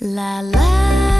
La la.